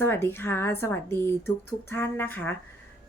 สวัสดีค่ะ สวัสดีทุกทุกท่านนะคะ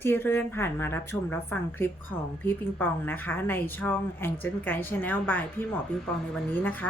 ที่เลื่อนผ่านมารับชมรับฟังคลิปของพี่ปิงปองนะคะ ในช่อง Angel Guide Channel by พี่หมอปิงปองในวันนี้นะคะ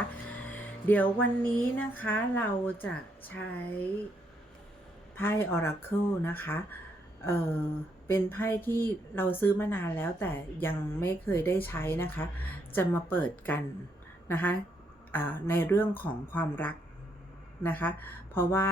เดี๋ยววันนี้นะคะเราจะใช้ไพ่ Oracle นะคะ เออเป็นไพ่ที่เราซื้อมานานแล้วแต่ยังไม่เคยได้ใช้นะคะ จะมาเปิดกันนะคะในเรื่องของความรักนะคะ เพราะว่า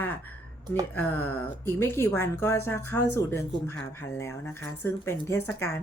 อีกไม่กี่วันก็จะเข้าสู่เดือนกุมภาพันธ์แล้วนะคะ ซึ่งเป็นเทศกาล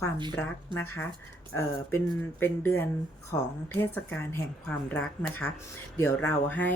ความรักนะคะเเป็นเป็นเดือนของเทศกาลแห่งความรักนะคะ เดี๋ยวเราให้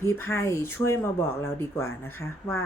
พี่ไพ่ช่วยมาบอกเราดีกว่านะคะว่า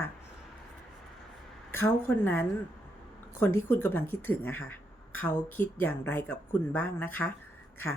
เขาคนนั้นคนที่คุณกำลังคิดถึงอะค่ะเขาคิดอย่างไรกับคุณบ้างนะคะค่ะ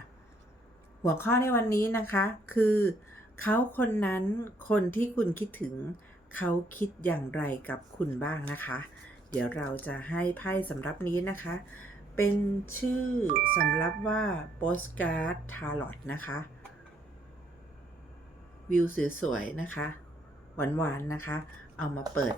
หัวข้อในวันนี้นะคะคือ เขาคนนั้นคนที่คุณคิดถึง เขาคิดอย่างไรกับคุณบ้างนะคะ เดี๋ยวเราจะให้ไพ่สำหรับนี้นะคะ เป็นชื่อสำหรับว่า postcard tarot นะคะ วิวสวยๆนะคะ หวานๆนะคะ เอามาเปิด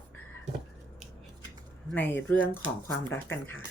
ในเรื่องของความรักกันค่ะ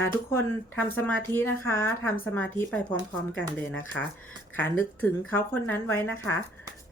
ค่ะทุกคนทำสมาธินะคะทำสมาธิไปพร้อมๆกันเลยนะคะ ค่ะนึกถึงเขาคนนั้นไว้นะคะ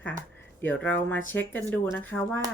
ค่ะ เดี๋ยวเรามาเช็คกันดูนะคะว่า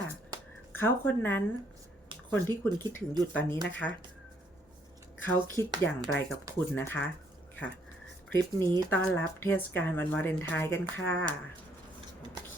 เขาคนนั้นคนที่คุณคิดถึงอยู่ตอนนี้นะคะเขาคิดอย่างไรกับคุณนะคะค่ะ คลิปนี้ต้อนรับเทศกาลวันวาเลนไทน์กันค่ะโอเค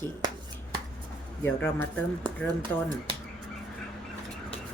เดี๋ยวเรามาเติมเริ่มต้น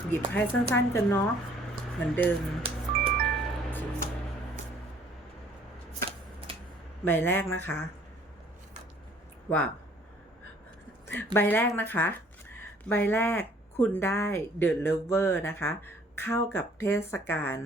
หยิบให้สั้นๆกันเนาะเหมือนเดิม ใบแรกนะคะว้าวใบแรกนะคะ ใบแรกคุณได้ The Lover นะคะ เข้ากับเทศกาล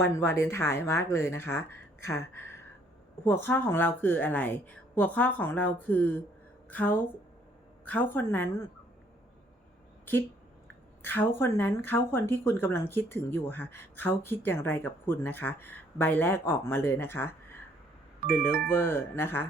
วันวาเลนไทน์มากเลยนะคะค่ะ หัวข้อของเราคืออะไร หัวข้อของเราคือเขาเขาคนนั้น คิดเขาคนนั้นเขาคนที่คุณกำลังคิดถึงอยู่ค่ะเขาคิดอย่างไรกับคุณนะคะ ใบแรกออกมาเลยนะคะ The Lover นะคะ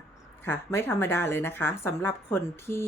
ค่ะไม่ธรรมดาเลยนะคะสำหรับคนที่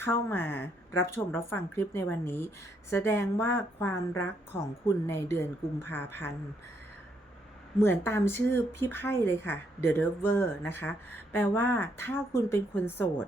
เข้ามารับชมรับฟังคลิปในวันนี้ แสดงว่าความรักของคุณในเดือนกุมภาพันธ์ เหมือนตามชื่อพี่ไพ่เลยค่ะ The Lover นะคะ แปลว่าถ้าคุณเป็นคนโสด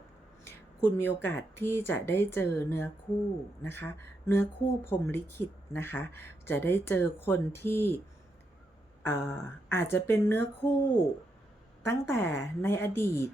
คุณมีโอกาสที่จะได้เจอเนื้อคู่นะคะ เนื้อคู่พรมลิขิตนะคะ จะได้เจอคนที่อออาจจะเป็นเนื้อคู่ ตั้งแต่ในอดีต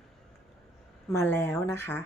มาแล้วนะคะ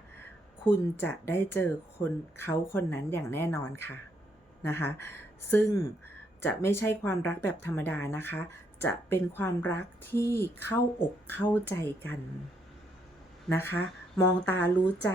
คุณจะได้เจอคนเขาคนนั้นอย่างแน่นอนค่ะนะคะ ซึ่งจะไม่ใช่ความรักแบบธรรมดานะคะ จะเป็นความรักที่เข้าอกเข้าใจกันนะคะ มองตารู้ใจ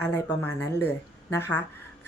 อะไรประมาณนั้นเลยนะคะ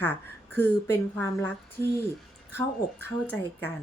ค่ะ คือเป็นความรักที่เข้าอกเข้าใจกัน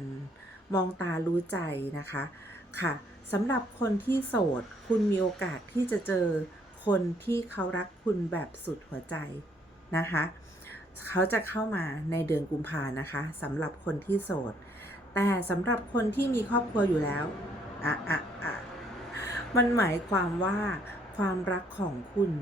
มองตารู้ใจนะคะค่ะ สำหรับคนที่โสด คุณมีโอกาสที่จะเจอคนที่เขารักคุณแบบสุดหัวใจนะคะ เขาจะเข้ามาในเดือนกุมภานะคะสำหรับคนที่โสด แต่สำหรับคนที่มีครอบครัวอยู่แล้วอะอะอะมันหมายความว่าความรักของคุณ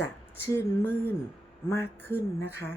จะชื่นมื่นมากขึ้นนะคะ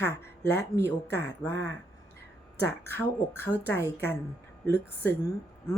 ค่ะ และมีโอกาสว่าจะเข้าอกเข้าใจกัน ลึกซึ้ง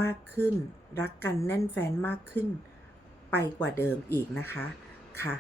มากขึ้น รักกันแน่นแฟนมากขึ้น ไปกว่าเดิมอีกนะคะค่ะ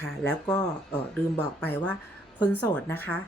ค่ะ แล้วก็เออลืมบอกไปว่าคนโสดนะคะ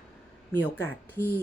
มีโอกาสที่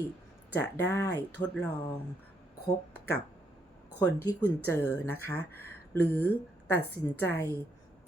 จะได้ทดลองคบกับคนที่คุณเจอนะคะ หรือตัดสินใจ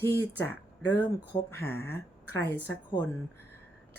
ที่จะเริ่มคบหาใครสักคน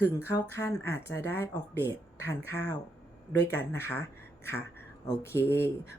ถึงเข้าขั้นอาจจะได้ออกเดททานข้าวด้วยกันนะคะค่ะ โอเค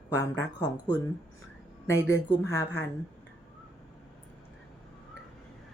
ความรักของคุณในเดือนกุมภาพันธ์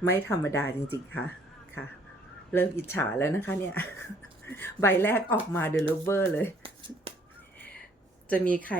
ไม่ธรรมดาจริง ๆ ค่ะ ค่ะ เริ่มอิจฉาแล้วนะคะเนี่ย ใบแรกออกมา The Lover เลย จะมีใคร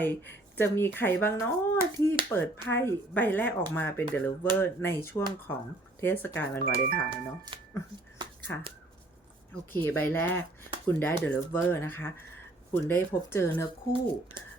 จะมีใครบ้างเนาะที่เปิดไพ่ใบแรกออกมาเป็น The Lover ในช่วงของเทศกาลวันวาเลนไทน์เนาะ ค่ะ โอเค ใบแรกคุณได้ The Lover นะคะ คุณได้พบเจอเนื้อคู่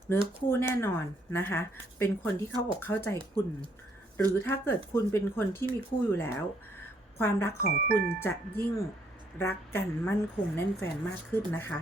เนื้อคู่แน่นอนนะคะ เป็นคนที่เข้าอกเข้าใจคุณ หรือถ้าเกิดคุณเป็นคนที่มีคู่อยู่แล้ว ความรักของคุณจะยิ่งรักกันมั่นคงแน่นแฟนมากขึ้นนะคะ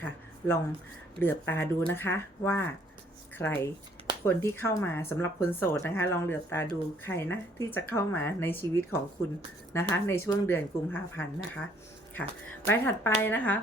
ค่ะ ลองเหลือบตาดูนะคะว่าใครคนที่เข้ามาสำหรับคนโสดนะคะ ลองเหลือบตาดูใครนะที่จะเข้ามาในชีวิตของคุณนะคะ ในช่วงเดือนกุมภาพันธ์นะคะค่ะใบถัดไปนะคะ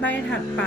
ใบถัดไป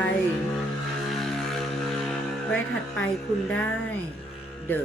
ใบถัดไปคุณได้ The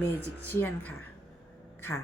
Magician ค่ะ ค่ะ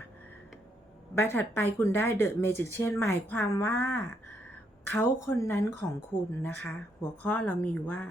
ใบถัดไปคุณได้ The Magician หมายความว่าเขาคนนั้นของคุณนะคะ หัวข้อเรามีอยู่ว่า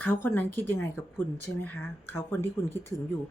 เขาคนนั้นคิดยังไงกับคุณใช่ไหมคะเขาคนที่คุณคิดถึงอยู่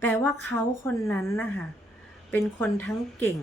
แปลว่าเขาคนนั้นนะคะเป็นคนทั้งเก่ง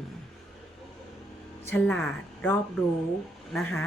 ฉลาดรอบรู้นะคะ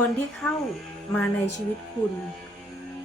คนที่เข้ามาในชีวิตคุณ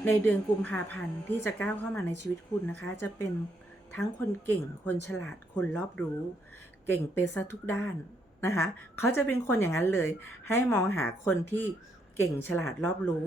ในเดือนกุมภาพันธ์ที่จะก้าวเข้ามาในชีวิตคุณนะคะ จะเป็นทั้งคนเก่ง คนฉลาด คนรอบรู้ เก่งไปซะทุกด้านนะคะ เขาจะเป็นคนอย่างนั้นเลย ให้มองหาคนที่เก่งฉลาดรอบรู้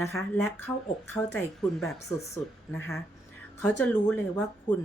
นะคะ และเข้าอกเข้าใจคุณแบบสุดๆนะคะ เขาจะรู้เลยว่าคุณ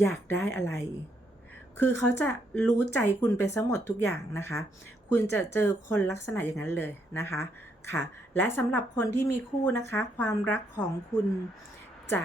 อยากได้อะไร คือเขาจะรู้ใจคุณไปซะหมดทุกอย่างนะคะ คุณจะเจอคนลักษณะอย่างนั้นเลยนะคะค่ะ และสำหรับคนที่มีคู่นะคะ ความรักของคุณจะ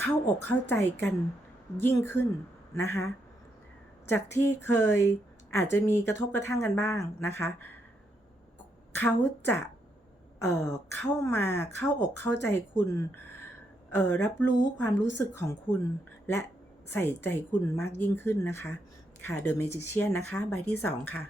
เข้าอกเข้าใจกันยิ่งขึ้นนะคะ จากที่เคยอาจจะมีกระทบกระทั่งกันบ้างนะคะ เขาจะเเข้ามาเข้าอกเข้าใจคุณรับรู้ความรู้สึกของคุณและใส่ใจคุณมากยิ่งขึ้นนะคะ ค่ะ The Magician นะคะ ใบที่สองค่ะ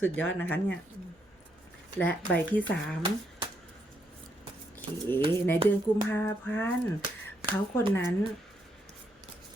สุดยอดนะคะเนี่ย และใบที่สามโอเค ในเดือนกุมภาพันธ์เขาคนนั้น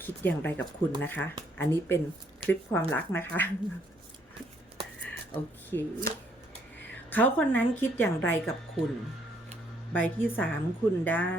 คิดอย่างไรกับคุณนะคะ อันนี้เป็นคลิปความรักนะคะ โอเค เขาคนนั้นคิดอย่างไรกับคุณ ใบที่สามคุณได้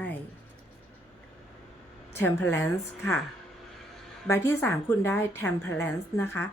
temperance ค่ะ ใบที่สามคุณได้ temperance นะคะ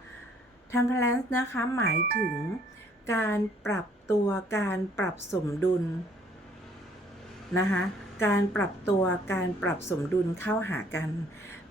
temperance นะคะหมายถึงการปรับตัวการปรับสมดุลนะคะการปรับตัวการปรับสมดุลเข้าหากัน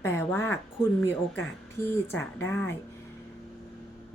แปลว่าคุณมีโอกาสที่จะได้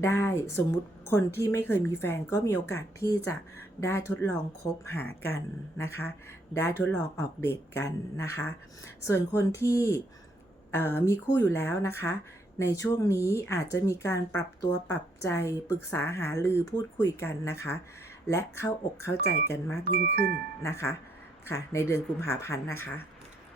ได้สมมุติคนที่ไม่เคยมีแฟนก็มีโอกาสที่จะได้ทดลองคบหากันนะคะ ได้ทดลองออกเดทกันนะคะ ส่วนคนที่ มีคู่อยู่แล้วนะคะ ในช่วงนี้อาจจะมีการปรับตัวปรับใจปรึกษาหารือพูดคุยกันนะคะ และเข้าอกเข้าใจกันมากยิ่งขึ้นนะคะค่ะ ในเดือนกุมภาพันธ์นะคะ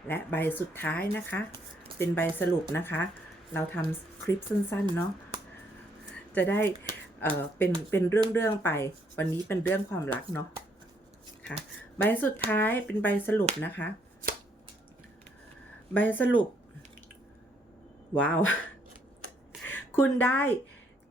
และใบสุดท้ายนะคะ เป็นใบสรุปนะคะ เราทำคลิปสั้นๆเนาะจะได้เอ่อเป็นเป็นเรื่องเรื่องๆไป วันนี้เป็นเรื่องความรักเนาะค่ะใบสุดท้ายเป็นใบสรุปนะคะ ใบสรุป ว้าว คุณได้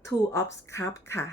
two of cups ค่ะ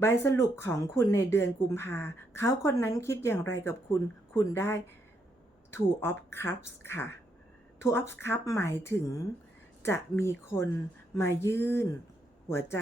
ใบสรุปของคุณในเดือนกุมภาเขาคนนั้นคิดอย่างไรกับคุณ คุณได้ two of cups ค่ะ two of cups หมายถึงจะมีคนมายื่น หัวใจ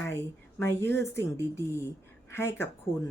มายื่นสิ่งดีๆ ให้กับคุณ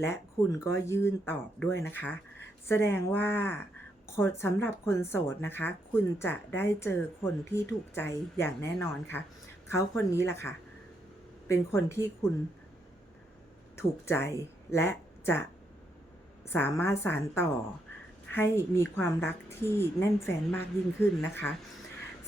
และคุณก็ยื่นตอบด้วยนะคะ แสดงว่า สำหรับคนโสดนะคะ คุณจะได้เจอคนที่ถูกใจอย่างแน่นอนค่ะ เขาคนนี้แหละค่ะ เป็นคนที่คุณถูกใจและจะสามารถสานต่อให้มีความรักที่แน่นแฟนมากยิ่งขึ้นนะคะ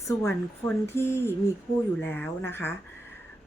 ส่วนคนที่มีคู่อยู่แล้วนะคะ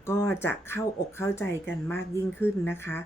ก็จะเข้าอกเข้าใจกันมากยิ่งขึ้นนะคะ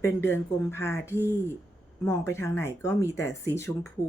เป็นเดือนกุมภาที่มองไปทางไหนก็มีแต่สีชมพู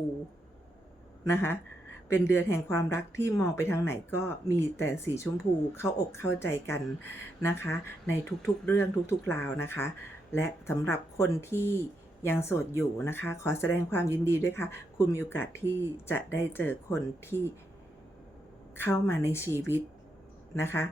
นะคะเป็นเดือนแห่งความรักที่มองไปทางไหนก็มีแต่สีชมพูเข้าอกเข้าใจกันนะคะ ในทุกๆเรื่องทุกๆราวนะคะ และสำหรับคนที่ยังโสดอยู่นะคะ ขอแสดงความยินดีด้วยค่ะ คุณมีโอกาสที่จะได้เจอคนที่เข้ามาในชีวิตนะคะ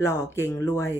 หล่อเก่งรวย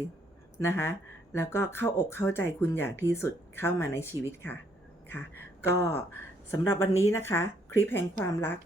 นะคะ แล้วก็เข้าอกเข้าใจคุณอย่างที่สุดเข้ามาในชีวิตค่ะค่ะ ก็ สำหรับวันนี้นะคะ คลิปแห่งความรัก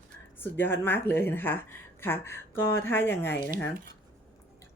สุดยอดมากเลยนะคะค่ะ ก็ถ้ายังไงนะคะ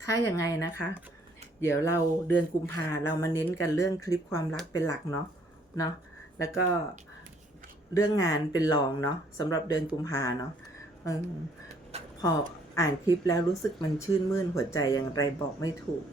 ถ้ายังไงนะคะ เดี๋ยวเราเดือนกุมภาเรามาเน้นกันเรื่องคลิปความรักเป็นหลักเนาะเนาะแล้วก็เรื่องงานเป็นรองเนาะสำหรับเดือนกุมภาเนาะออพออ่านคลิปแล้วรู้สึกมันชื่นมื่นหัวใจอย่างไรบอกไม่ถูก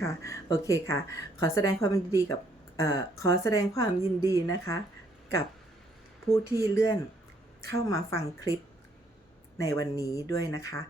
ค่ะโอเคค่ะ ขอแสดงความยินดีกับออขอแสดงความยินดีนะคะ กับ ผู้ที่เลื่อนเข้ามาฟังคลิปในวันนี้ด้วยนะคะ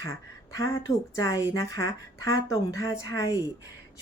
ค่ะ ถ้าถูกใจนะคะ ถ้าตรงถ้าใช่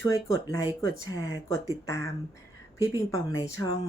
ช่วยกดไลค์กดแชร์ กดติดตาม พี่ปิงปองในช่อง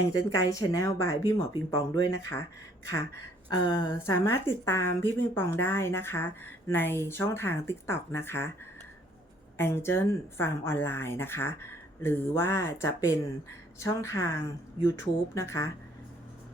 Angel Guide Channel by พี่หมอปิงปองด้วยนะคะค่ะสามารถติดตามพี่ปิงปองได้นะคะ ในช่องทาง TikTok นะคะ Angel Farm Online นะคะ หรือว่าจะเป็นช่องทาง YouTube นะคะ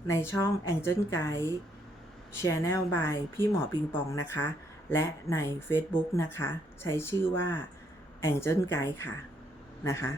ในช่อง Angel Guide Channel by พี่หมอปิงปองนะคะ และใน Facebook นะคะ ใช้ชื่อว่า Angel Guide ค่ะนะคะ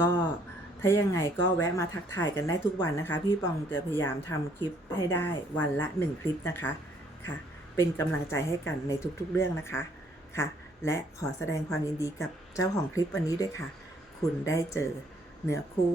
ก็ถ้ายังไงก็แวะมาทักทายกันได้ทุกวันนะคะ พี่ปองจะพยายามทำคลิปให้ได้วันละ 1 คลิปนะคะค่ะ เป็นกำลังใจให้กันในทุกๆเรื่องนะคะค่ะ และขอแสดงความยินดีกับเจ้าของคลิปวันนี้ด้วยค่ะ คุณได้เจอเนื้อคู่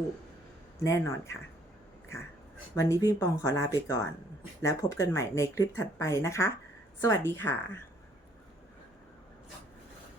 แน่นอนค่ะค่ะ วันนี้พี่ปองขอลาไปก่อน แล้วพบกันใหม่ในคลิปถัดไปนะคะ สวัสดีค่ะ